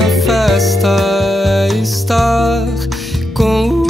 minha festa é estar com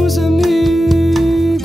os amigos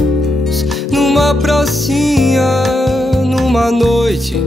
numa pracinha, numa noite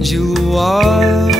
de luar.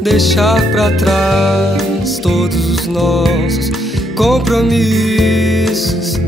Deixar pra trás todos os nossos compromissos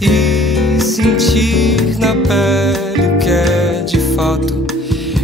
e sentir na pele o que é de fato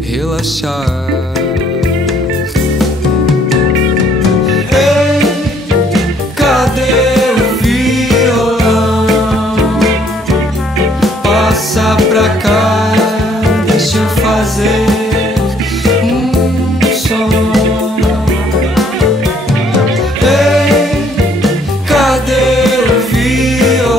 relaxar. God.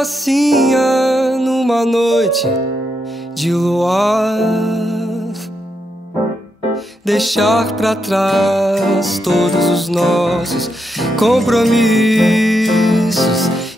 Pracinha numa noite de luar. Deixar para trás todos os nossos compromissos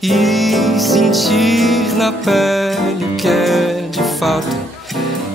e sentir na pele o que é de fato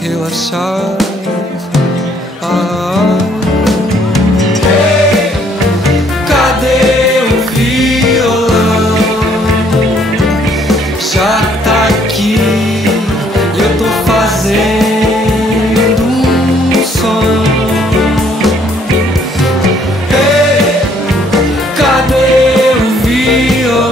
relaxar.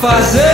fazer.